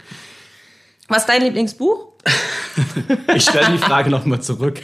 Was ist dein Lieblingsbuch? ich stelle die Frage nochmal zurück.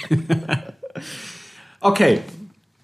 okay.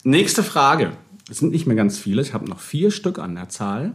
Nächste Frage. Es sind nicht mehr ganz viele. Ich habe noch vier Stück an der Zahl.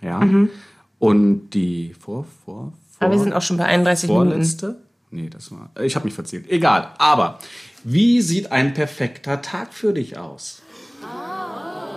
Ja. Mhm. Und die vor, vor, vor. Aber wir sind auch schon bei 31 vorletzte? Minuten. Nee, das war. Ich habe mich verzählt. Egal. Aber wie sieht ein perfekter Tag für dich aus?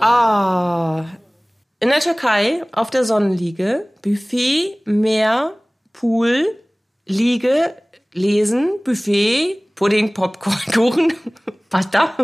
Ah. In der Türkei auf der Sonnenliege, Buffet, Meer, Pool, Liege, Lesen, Buffet, Pudding, Popcorn, Kuchen, Pasta.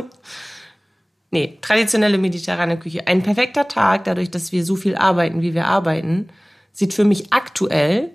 Nee, traditionelle mediterrane Küche. Ein perfekter Tag, dadurch, dass wir so viel arbeiten, wie wir arbeiten, sieht für mich aktuell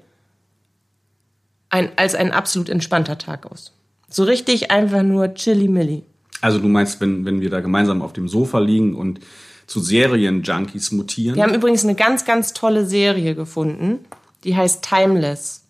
ein, als ein absolut entspannter Tag aus. So richtig einfach nur chilly-milly. Also du meinst, wenn, wenn wir da gemeinsam auf dem Sofa liegen und zu Serienjunkies mutieren? Wir haben übrigens eine ganz, ganz tolle Serie gefunden. Die heißt Timeless.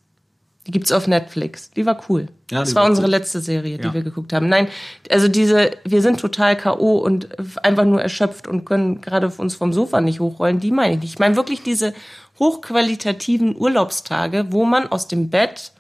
Die gibt's auf Netflix. Die war cool. Ja, das war, war unsere cool. letzte Serie, die ja. wir geguckt haben. Nein, also diese, wir sind total K.O. und einfach nur erschöpft und können gerade uns vom Sofa nicht hochrollen. Die meine ich nicht. Ich meine wirklich diese hochqualitativen Urlaubstage, wo man aus dem Bett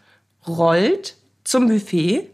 rollt zum Buffet,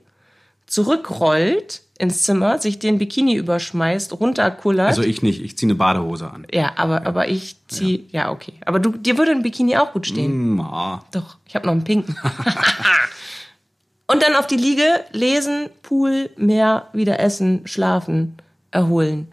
zurückrollt ins Zimmer, sich den Bikini überschmeißt, runterkullert. Also ich nicht, ich ziehe eine Badehose an. Ja, aber, aber ich ziehe, ja. ja. okay. Aber du, dir würde ein Bikini auch gut stehen. Mm, ah. Doch, ich habe noch einen pinken. Und dann auf die Liege, lesen, Pool, Meer, wieder essen, schlafen, erholen.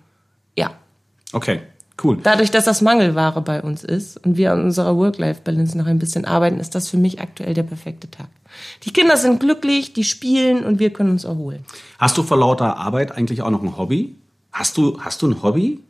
Ja. Okay. Cool. Dadurch, dass das Mangelware bei uns ist und wir an unserer Work-Life-Balance noch ein bisschen arbeiten, ist das für mich aktuell der perfekte Tag. Die Kinder sind glücklich, die spielen und wir können uns erholen. Hast du vor lauter Arbeit eigentlich auch noch ein Hobby? Hast du, hast du ein Hobby?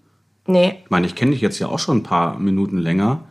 Nee. Ich meine, ich kenne dich jetzt ja auch schon ein paar Minuten länger.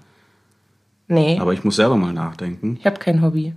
Nee. Aber ich muss selber mal nachdenken. Ich habe kein Hobby.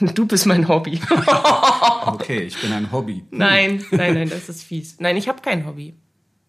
Du bist mein Hobby. okay, ich bin ein Hobby. Nein, nein, nein, das ist fies. Nein, ich habe kein Hobby.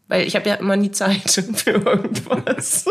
Weil ich habe ja immer nie Zeit für irgendwas.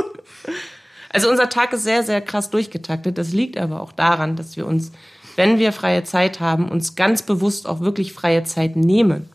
Also unser Tag ist sehr, sehr krass durchgetaktet. Das liegt aber auch daran, dass wir uns, wenn wir freie Zeit haben, uns ganz bewusst auch wirklich freie Zeit nehmen.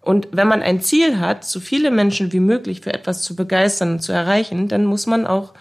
Und wenn man ein Ziel hat, so viele Menschen wie möglich für etwas zu begeistern und zu erreichen, dann muss man auch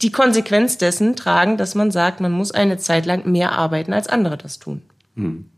die Konsequenz dessen tragen, dass man sagt, man muss eine Zeit lang mehr arbeiten, als andere das tun. Mhm.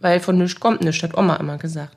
Weil von nichts kommt nichts, hat Oma immer gesagt.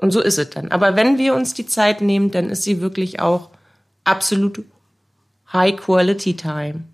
Und so ist es dann. Aber wenn wir uns die Zeit nehmen, dann ist sie wirklich auch absolut High Quality Time.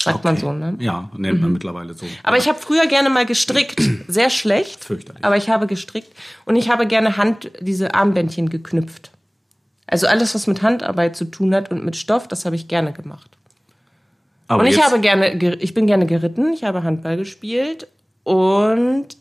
Sagt okay. man so, ne? Ja, nennt man mhm. mittlerweile so. Aber ich habe früher gerne mal gestrickt. Sehr schlecht. Fürchterlich. Aber ich habe gestrickt und ich habe gerne Hand, diese Armbändchen geknüpft. Also alles, was mit Handarbeit zu tun hat und mit Stoff, das habe ich gerne gemacht. Aber und ich habe gerne, ich bin gerne geritten, ich habe Handball gespielt und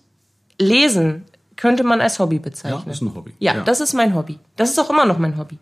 lesen könnte man als Hobby bezeichnen. Ja, ist ein Hobby. Ja, Ja. das ist mein Hobby. Das ist auch immer noch mein Hobby.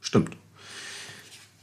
Stimmt.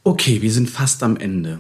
Okay, wir sind fast am Ende.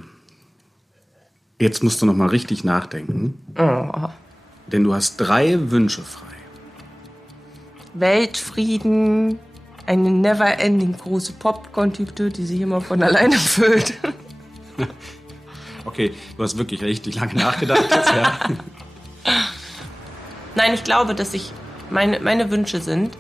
Jetzt musst du noch mal richtig nachdenken. Oh. Denn du hast drei Wünsche frei. Weltfrieden, eine never-ending große Popcorn-Tüte, die sich immer von alleine füllt. Okay, du hast wirklich richtig lange nachgedacht jetzt, ja. Nein, ich glaube, dass ich meine, meine Wünsche sind,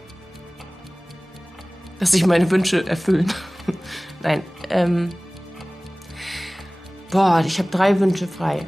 dass sich meine Wünsche erfüllen. Nein, ähm, boah, ich habe drei Wünsche frei.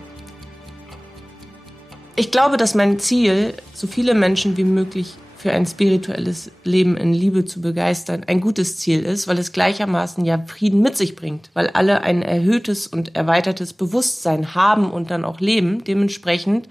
Ich glaube, dass mein Ziel, so viele Menschen wie möglich für ein spirituelles Leben in Liebe zu begeistern, ein gutes Ziel ist, weil es gleichermaßen ja Frieden mit sich bringt, weil alle ein erhöhtes und erweitertes Bewusstsein haben und dann auch leben. Dementsprechend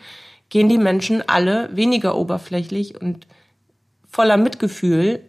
gehen die Menschen alle weniger oberflächlich und voller Mitgefühl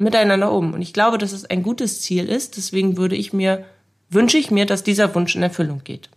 miteinander um. Und ich glaube, dass es ein gutes Ziel ist. Deswegen würde ich mir, wünsche ich mir, dass dieser Wunsch in Erfüllung geht.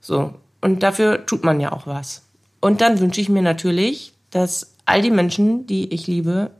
So. Und dafür tut man ja auch was. Und dann wünsche ich mir natürlich, dass all die Menschen, die ich liebe,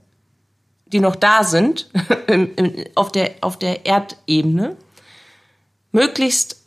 die noch da sind, auf der, auf der Erdebene, möglichst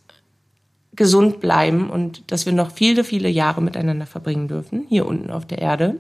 gesund bleiben und dass wir noch viele, viele Jahre miteinander verbringen dürfen, hier unten auf der Erde.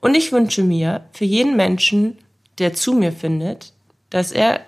Und ich wünsche mir für jeden Menschen, der zu mir findet, dass er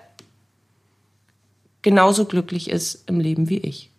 genauso glücklich ist im Leben wie ich.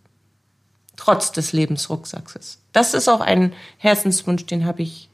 Trotz des Lebensrucksackes. Das ist auch ein Herzenswunsch, den habe ich,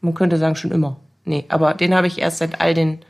man könnte sagen, schon immer. Nee, aber den habe ich erst seit all den,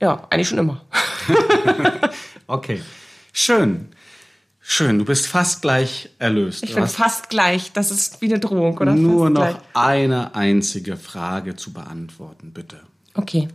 ja, eigentlich schon immer. Okay. Schön. Schön, du bist fast gleich erlöst. Ich bin fast gleich. Das ist wie eine Drohung, oder? nur noch Gleich. eine einzige Frage zu beantworten, bitte. Okay.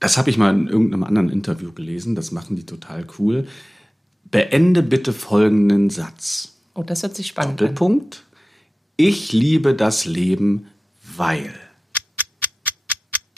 Das habe ich mal in irgendeinem anderen Interview gelesen, das machen die total cool. Beende bitte folgenden Satz. Oh, das hört sich spannend an. Doppelpunkt. Ich liebe das Leben, weil.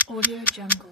Audio Jungle.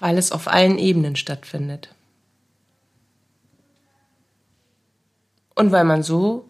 Weil es auf allen Ebenen stattfindet. Und weil man so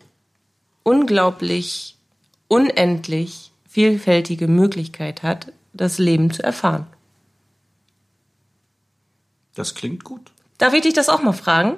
unglaublich, unendlich vielfältige Möglichkeit hat, das Leben zu erfahren. Das klingt gut. Darf ich dich das auch mal fragen?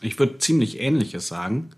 Ich würde ziemlich Ähnliches sagen.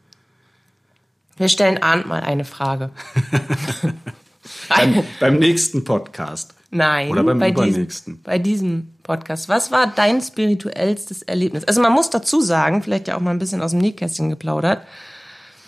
Wir stellen Arndt mal eine Frage. Beim, beim nächsten Podcast. Nein, Oder beim bei, diesem, übernächsten. bei diesem Podcast. Was war dein spirituellstes Erlebnis? Also man muss dazu sagen, vielleicht ja auch mal ein bisschen aus dem Nähkästchen geplaudert.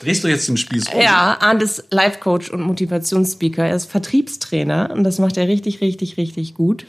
Drehst du jetzt den Spieß um? Ja, Arndt ist Life-Coach und Motivationsspeaker. Er ist Vertriebstrainer und das macht er richtig, richtig, richtig gut.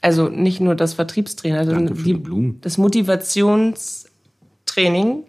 Also nicht nur das Vertriebstrainer, sondern die, die das Motivationstraining.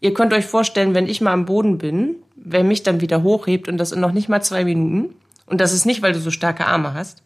Ihr könnt euch vorstellen, wenn ich mal am Boden bin, wer mich dann wieder hochhebt und das in noch nicht mal zwei Minuten. Und das ist nicht, weil du so starke Arme hast,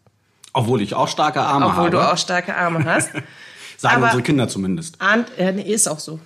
Obwohl ich auch starke Arme obwohl habe. du auch starke Arme hast. Sagen aber- unsere Kinder zumindest. Arndt, ja, nee, ist auch so.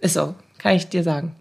Ist so, kann ich dir sagen.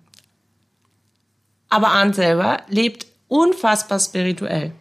Aber Arndt selber lebt unfassbar spirituell.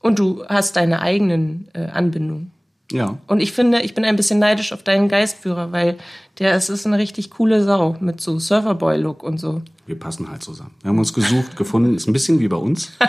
Und du hast deine eigenen äh, Anbindungen. Ja. Und ich finde, ich bin ein bisschen neidisch auf deinen Geistführer, weil der es ist eine richtig coole Sau mit so Surferboy-Look und so. Wir passen halt zusammen. Wir haben uns gesucht, gefunden. Ist ein bisschen wie bei uns.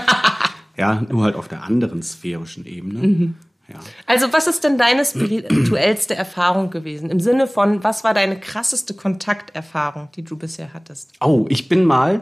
Ja, nur halt auf der anderen sphärischen Ebene. Mhm. Ja. Also, was ist denn deine spirituellste Erfahrung gewesen? Im Sinne von, was war deine krasseste Kontakterfahrung, die du bisher hattest? Oh, ich bin mal,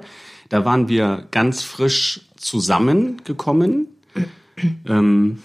da waren wir ganz frisch zusammengekommen. ähm,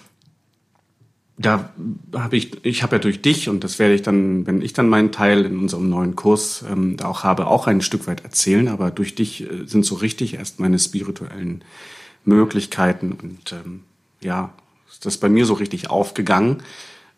da habe ich, ich habe ja durch dich und das werde ich dann, wenn ich dann meinen Teil in unserem neuen Kurs ähm, da auch habe, auch ein Stück weit erzählen. Aber durch dich äh, sind so richtig erst meine spirituellen Möglichkeiten und ähm, ja, ist das bei mir so richtig aufgegangen.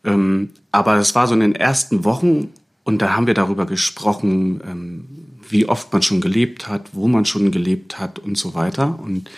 Ähm, aber es war so in den ersten Wochen und da haben wir darüber gesprochen, ähm, wie oft man schon gelebt hat, wo man schon gelebt hat und so weiter. Und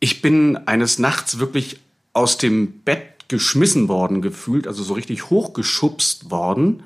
ich bin eines Nachts wirklich aus dem Bett geschmissen worden gefühlt, also so richtig hochgeschubst worden.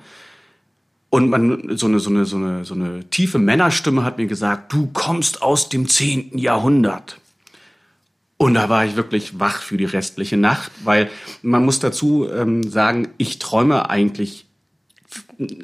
Und man, so eine, so eine, so eine, so eine tiefe Männerstimme hat mir gesagt, du kommst aus dem zehnten Jahrhundert. Und da war ich wirklich wach für die restliche Nacht, weil man muss dazu ähm, sagen, ich träume eigentlich,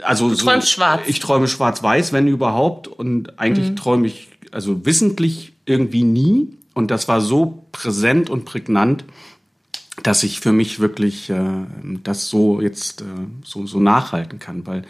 also du träumst schwarz. Ich träume schwarz-weiß, wenn überhaupt, und eigentlich träume ich also wissentlich irgendwie nie. Und das war so präsent und prägnant, dass ich für mich wirklich äh, das so jetzt äh, so, so nachhalten kann, weil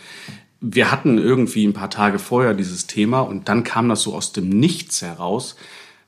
wir hatten irgendwie ein paar Tage vorher dieses Thema und dann kam das so aus dem Nichts heraus,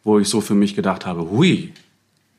wo ich so für mich gedacht habe, hui,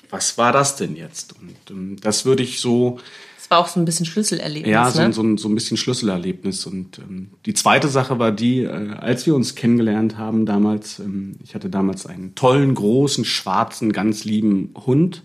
was war das denn jetzt? Und ähm, das würde ich so. Das war auch so ein bisschen Schlüsselerlebnis. Ja, so, ne? so, ein, so ein bisschen Schlüsselerlebnis. Und ähm, die zweite Sache war die, äh, als wir uns kennengelernt haben damals, ähm, ich hatte damals einen tollen, großen, schwarzen, ganz lieben Hund.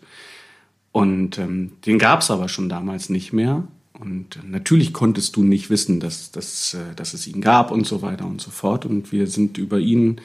Und ähm, den gab's aber schon damals nicht mehr. Und äh, natürlich konntest du nicht wissen, dass, dass, äh, dass es ihn gab und so weiter und so fort. Und wir sind über ihn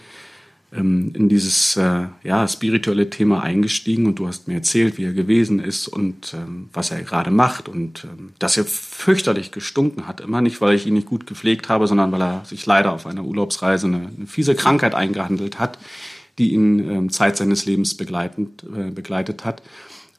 ähm, in dieses äh, ja, spirituelle Thema eingestiegen und du hast mir erzählt, wie er gewesen ist und ähm, was er gerade macht und ähm, dass er fürchterlich gestunken hat. Immer nicht, weil ich ihn nicht gut gepflegt habe, sondern weil er sich leider auf einer Urlaubsreise eine, eine fiese Krankheit eingehandelt hat, die ihn ähm, Zeit seines Lebens begleitend, äh, begleitet hat.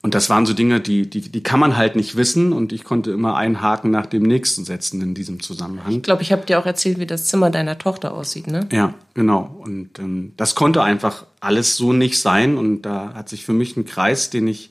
Und das waren so Dinge, die, die, die kann man halt nicht wissen. Und ich konnte immer einen Haken nach dem nächsten setzen in diesem Zusammenhang. Ich glaube, ich habe dir auch erzählt, wie das Zimmer deiner Tochter aussieht, ne? Ja, genau. Und ähm, das konnte einfach alles so nicht sein. Und da hat sich für mich ein Kreis, den ich,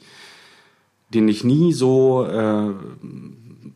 den ich nie so äh,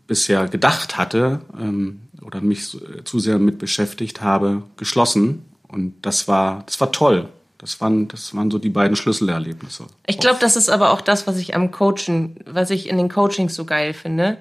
bisher gedacht hatte ähm, oder mich äh, zu sehr mit beschäftigt habe, geschlossen. Und das war, das war toll. Das waren, das waren so die beiden Schlüsselerlebnisse. Ich glaube, das ist aber auch das, was ich am Coachen, was ich in den Coachings so geil finde.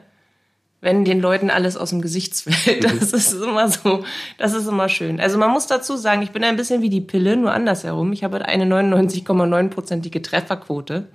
Wenn den Leuten alles aus dem Gesicht fällt. Das ist immer so, das ist immer schön. Also man muss dazu sagen, ich bin ein bisschen wie die Pille, nur andersherum. Ich habe eine 99,9-prozentige Trefferquote.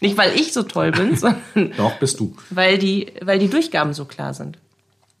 Nicht, weil ich so toll bin, sondern Doch, bist du. weil die, weil die Durchgaben so klar sind.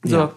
So. Ja.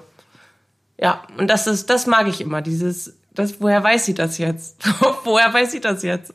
Ja, und das ist, das mag ich immer, dieses, das, woher weiß sie das jetzt? woher weiß sie das jetzt?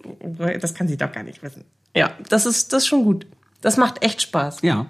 Das kann sie doch gar nicht wissen. Ja, das ist, das ist schon gut. Das macht echt Spaß. Ja.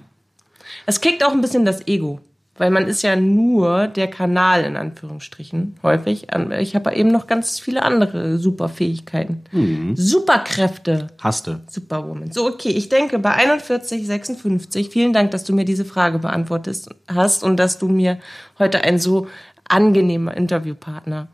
Es kickt auch ein bisschen das Ego, weil man ist ja nur der Kanal in Anführungsstrichen häufig. Ich habe eben noch ganz viele andere Superfähigkeiten. Superkräfte. Hasste. Superwoman. So, okay, ich denke bei 41, 56, vielen Dank, dass du mir diese Frage beantwortet hast und dass du mir heute ein so angenehmer Interviewpartner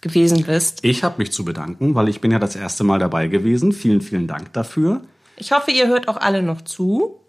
gewesen bist. Ich habe mich zu bedanken, weil ich bin ja das erste Mal dabei gewesen. Vielen, vielen Dank dafür. Ich hoffe, ihr hört auch alle noch zu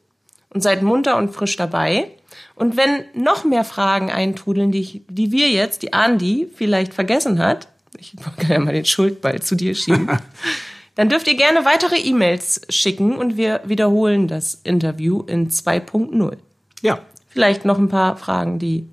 und seid munter und frisch dabei. Und wenn noch mehr Fragen eintrudeln, die, ich, die wir jetzt, die Andi vielleicht vergessen hat, ich kann ja mal den Schuldball zu dir schieben, dann dürft ihr gerne weitere E-Mails schicken und wir wiederholen das Interview in 2.0. Ja. Vielleicht noch ein paar Fragen, die,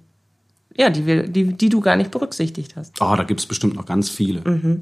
ja, die, wir, die, die du gar nicht berücksichtigt hast. Oh, da gibt's bestimmt noch ganz viele.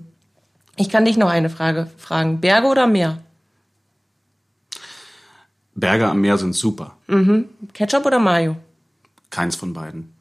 Ich kann dich noch eine Frage fragen. Berge oder Meer? Berge am Meer sind super. Ketchup oder Mayo? Keins von beiden.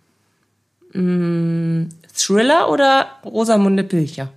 Thriller oder Rosamunde Pilcher?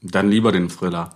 Dann lieber den Thriller.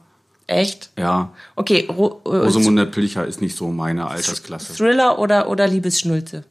Echt? Ja. Okay, Ro äh, Rosamunde Pilcher ist nicht so meine Altersklasse. Thriller oder, oder Liebesschnulze?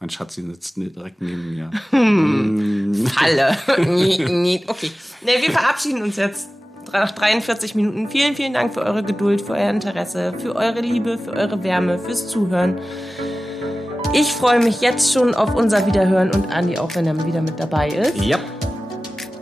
Mein Schatz, sie sitzt direkt neben mir. Alle. nie, nie. Okay. Nee, wir verabschieden uns jetzt nach 43 Minuten. Vielen, vielen Dank für eure Geduld, für euer Interesse, für eure Liebe, für eure Wärme, fürs Zuhören. Ich freue mich jetzt schon auf unser Wiederhören und Andi auch, wenn er wieder mit dabei ist. Ja.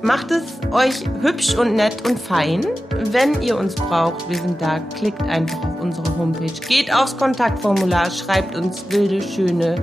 Macht es euch hübsch und nett und fein. Wenn ihr uns braucht, wir sind da. Klickt einfach auf unsere Homepage. Geht aufs Kontaktformular, schreibt uns wilde, schöne,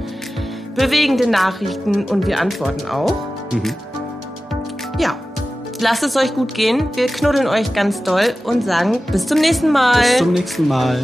bewegende Nachrichten und wir antworten auch. Ja, lasst es euch gut gehen. Wir knuddeln euch ganz doll und sagen bis zum nächsten Mal. Bis zum nächsten Mal.